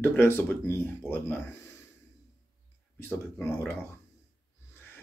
Dobré sobotní poledne. Místo bych byl na horách.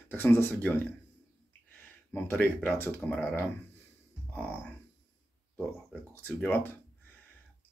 Tak jsem zase v dílně. Mám tady práci od kamaráda a to jako chci udělat.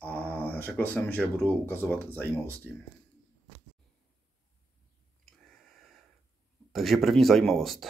A řekl jsem, že budu ukazovat zajímavosti. Takže první zajímavost.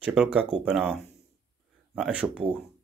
Čepelka koupená na e-shopu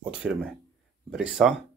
od firmy Brisa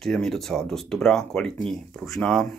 Přijde mi docela dost dobrá, kvalitní, pružná.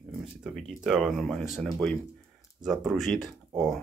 Nevím, jestli to vidíte, ale normálně se nebojím zapružit o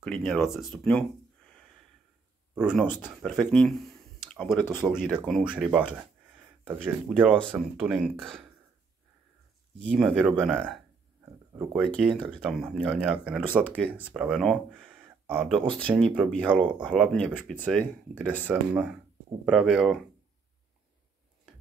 klidně 20 stupňů. Pružnost perfektní a bude to sloužit jako nůž rybáře. Takže udělal jsem tuning jíme vyrobené rukojeti, takže tam měl nějaké nedostatky, spraveno. A do ostření probíhalo hlavně ve špici, kde jsem upravil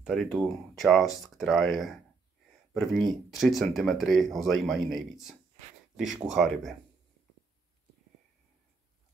tady tu část, která je první 3 cm ho zajímají nejvíc, když kuchá ryby.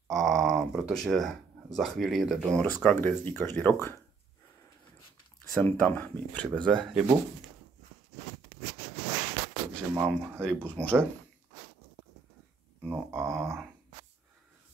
A protože za chvíli jde do Norska, kde jezdí každý rok, sem tam mi přiveze rybu. Takže mám rybu z moře. No a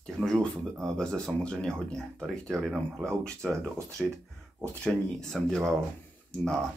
těch nožů veze samozřejmě hodně. Tady chtěl jenom lehoučce doostřit. Ostření jsem dělal na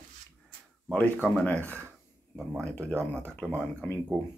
malých kamenech, normálně to dělám na takhle malém kamínku.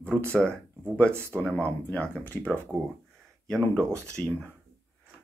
V ruce vůbec to nemám v nějakém přípravku, jenom doostřím.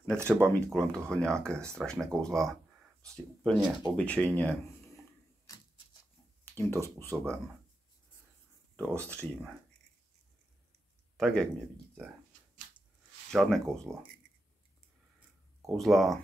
Netřeba mít kolem toho nějaké strašné kouzla, prostě úplně obyčejně tímto způsobem doostřím. Tak, jak mě vidíte. Žádné kouzlo. Kouzla,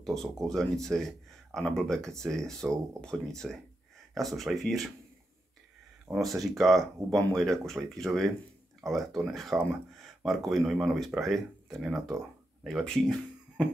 to jsou kouzelníci, a na blbé keci jsou obchodníci. Já jsem šlejfíř, ono se říká, huba mu jede jako šlejfířovi, ale to nechám Markovi Neumanovi z Prahy, ten je na to nejlepší,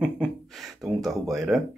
tomu ta huba jede.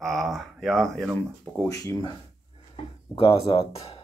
A já jenom pokouším ukázat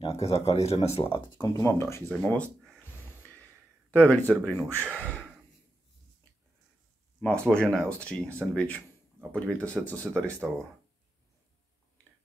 nějaké základy řemesla. A teď tu mám další zajímavost. To je velice dobrý nůž. Má složené ostří sandwich, a podívejte se, co se tady stalo.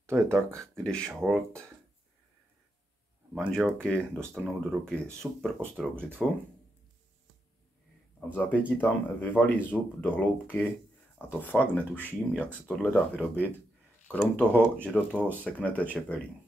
To je tak, když hold manželky dostanou do ruky super ostrou břitvu a v zapětí tam vyvalí zub do hloubky a to fakt netuším, jak se tohle dá vyrobit, krom toho, že do toho seknete čepelí.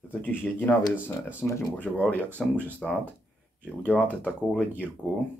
To je totiž jediná věc, já jsem nad tím uvažoval, jak se může stát, že uděláte takovouhle dírku,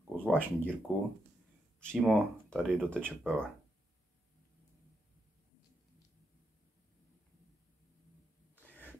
takovou zvláštní dírku, přímo tady do té čepele.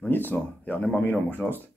No nic no, já nemám jinou možnost,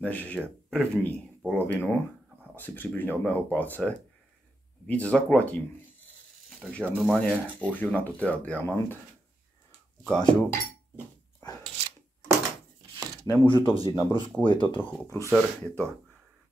než že první polovinu, asi přibližně od mého palce, víc zakulatím. Takže já normálně použiju na to teda diamant. Ukážu. Nemůžu to vzít na brusku, je to trochu opruser, je to,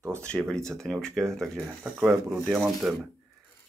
to ostří je velice tenoučké, takže takhle budu diamantem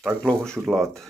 tak dlouho šudlat,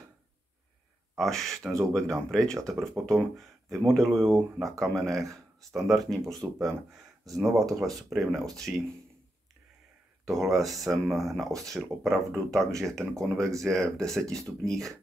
až ten zoubek dám pryč a teprve potom vymodeluju na kamenech standardním postupem znova tohle supreme ostří. Tohle jsem naostřil opravdu tak, že ten konvex je v 10 stupních.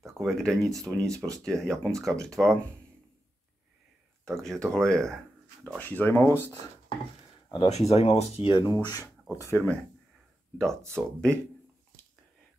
Takové kde nic, tu nic, prostě japonská břitva. Takže tohle je další zajímavost. A další zajímavostí je nůž od firmy Datsobi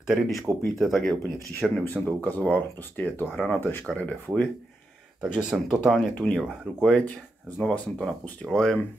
který když koupíte, tak je úplně příšerný, už jsem to ukazoval, prostě je to hranaté škaredé fuj. Takže jsem totálně tunil rukojeť, znova jsem to napustil olejem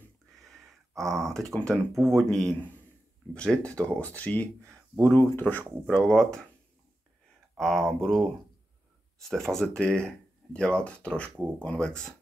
a teď ten původní břit toho ostří budu trošku upravovat a budu z té fazety dělat trošku konvex.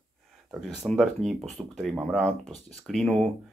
Takže standardní postup, který mám rád, prostě z klínu,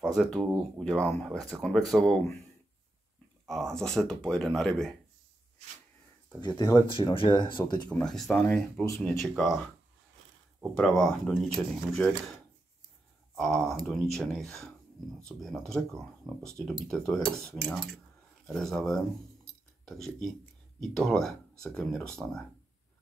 fazetu udělám lehce konvexovou, a zase to pojede na ryby. Takže tyhle tři nože jsou teď nachystány, plus mě čeká oprava do ničených nůžek a do ničených, no, co bych na to řekl, no prostě dobíte to jak svině rezavém, takže i, i tohle se ke mně dostane.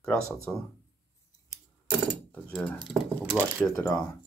Krása, co? Takže obzvláště teda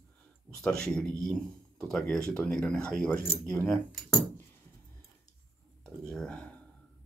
u starších lidí to tak je, že to někde nechají ležet v dílně takže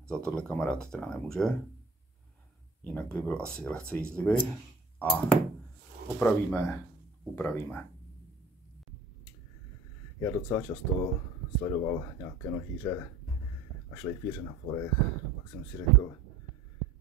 za tohle kamarád teda nemůže. jinak by byl asi lehce jízlivý. A opravíme, upravíme. Já docela často sledoval nějaké nožíře a šlejfíře na forech, pak jsem si řekl,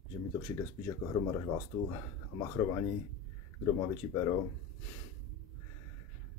že mi to přijde spíš jako hromada žvástů a machrování, kdo má větší péro.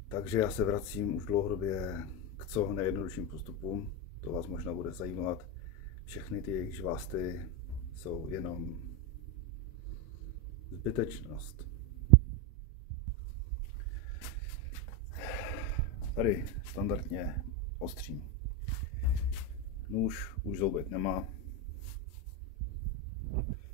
Takže já se vracím už dlouhodobě k co nejjednodušším postupům. To vás možná bude zajímat. Všechny ty jejich žvásty jsou jenom zbytečnost. Tady standardně ostřím. Nůž už zoubek nemá.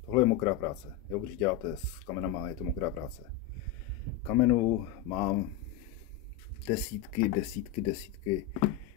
Tohle je mokrá práce. Jo, když děláte s kamenama, je to mokrá práce. Kamenů mám desítky, desítky, desítky.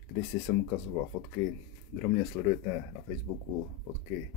Když si jsem ukazoval fotky, kdo mě sledujete na Facebooku, fotky,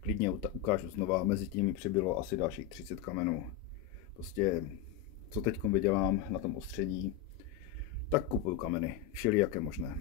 klidně ukážu znova. Mezi tím mi přibylo asi dalších 30 kamenů. Prostě, co teď vydělám na tom ostření, tak kupuju kameny, všelijaké možné.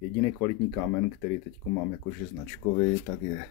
Jediný kvalitní kámen, který teď mám jakože značkový, tak je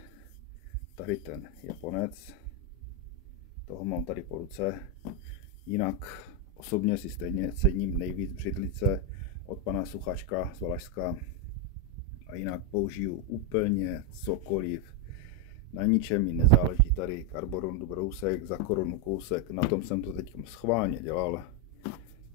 tady ten Japonec. Toho mám tady po ruce. Jinak osobně si stejně cením nejvíc břidlice od pana Suchačka z Valašska. A jinak použiju úplně cokoliv. Na ničem mi nezáleží tady karboron brousek za korunu kousek. Na tom jsem to teď schválně dělal.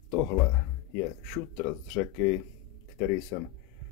Tohle je šutr z řeky, který jsem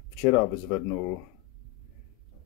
včera vyzvednul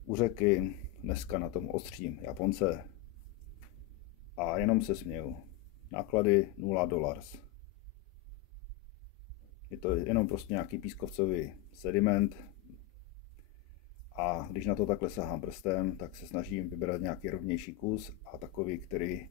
u řeky, dneska na tom ostřím Japonce. A jenom se směju. Náklady 0 dollars. Je to jenom prostě nějaký pískovcový sediment. A když na to takhle sahám prstem, tak se snažím vybrat nějaký rovnější kus a takový, který,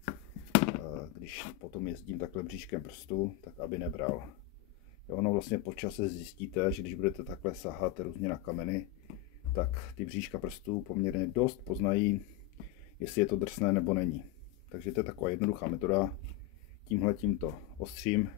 eh, když potom jezdím takhle bříškem prstu, tak aby nebral. Jo, no vlastně po čase zjistíte, že když budete takhle sahat různě na kameny, tak ty bříška prstů poměrně dost poznají, jestli je to drsné nebo není. Takže to je taková jednoduchá metoda. Tímhle tímto ostřím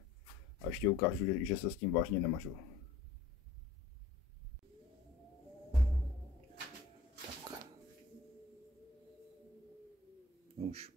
a ještě ukážu, že, že se s tím vážně nemažu. Tak. Už.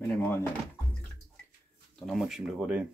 Minimálně to namočím do vody.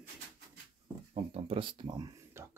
Mám tam prst, mám. Tak.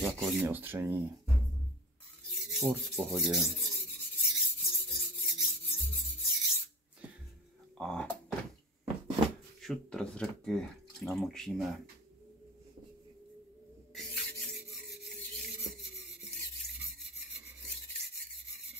Základní ostření. Furt v pohodě. Šutr z řeky namočíme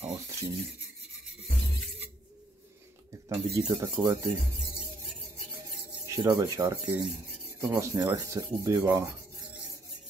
a ostřím. Jak tam vidíte takové ty šedavé čárky, to vlastně lehce ubývá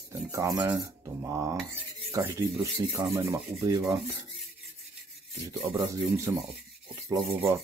ten kámen, to má, každý brusný kámen má ubývat, takže to abrazium se má odplavovat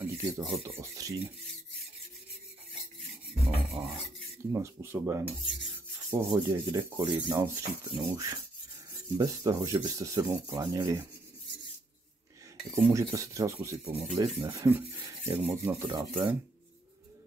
a díky toho to ostří. No a tímhle způsobem v pohodě kdekoliv naostříte nůž, bez toho, že byste se mu klaněli. Jako můžete se třeba zkusit pomodlit, nevím, jak moc na to dáte.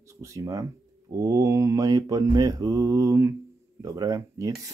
Zkusíme. Um, mani padme hum. Dobré, nic.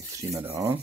Ostříme dál.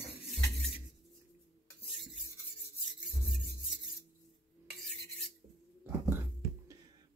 Tak.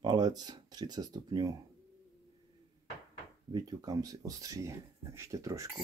Palec 30 stupňů. Vyťukám si ostří ještě trošku.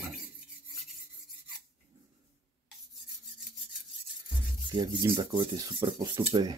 Jak vidím takové ty super postupy,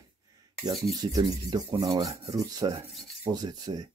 jak musíte mít dokonale ruce v pozici,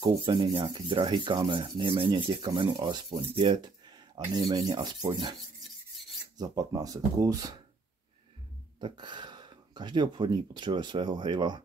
koupený nějaký drahý kámen, nejméně těch kamenů alespoň pět a nejméně aspoň za 1500 kus, tak každý obchodník potřebuje svého hejla,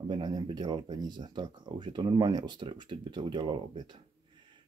aby na něm vydělal peníze. Tak a už je to normálně ostré, už teď by to udělal oběd.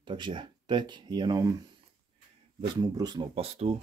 Takže teď jenom vezmu brusnou pastu.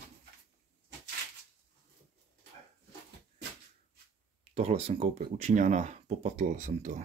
Tohle jsem koupil u Číňana, popatl jsem to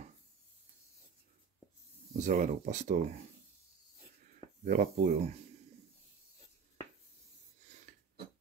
zelenou pastou. Vylapuju.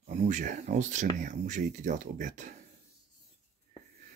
A může naostřený a může jít dělat oběd.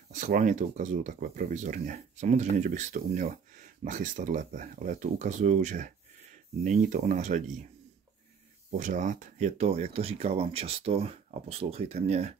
A schválně to ukazuju takhle provizorně. Samozřejmě, že bych si to uměl nachystat lépe, ale já to ukazuju, že není to o nářadí. pořád. Je to, jak to říkávám často, a poslouchejte mě,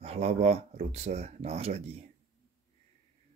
hlava, ruce, nářadí.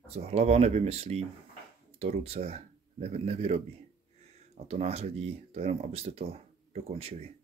Co hlava nevymyslí, to ruce nevyrobí. A to nářadí, to je jenom, abyste to dokončili.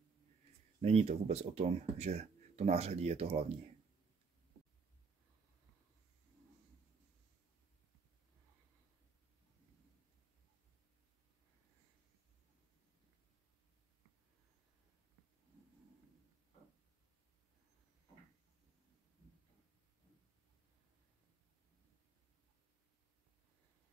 Není to vůbec o tom, že to nářadí je to hlavní.